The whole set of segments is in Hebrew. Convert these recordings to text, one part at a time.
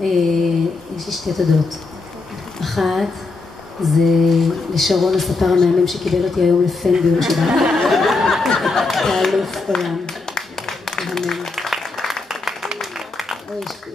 יש לי שתי תודות. אחת, זה לשרון הספר המהמם שקיבל אותי היום לפן ביום שבת. תאלוף עולם. מהמם.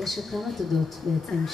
יש עוד כמה תודות בעצם.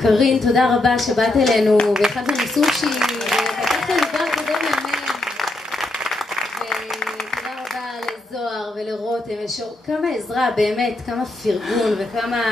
קרין, תודה רבה שבאת אלינו והכנת לנו סושי ופתחת לנו כזה מהמם. לזוהר ולרותם, כמה עזרה באמת, כמה פרגון וכמה...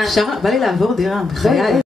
בא לי לעבור דירה, בחיי.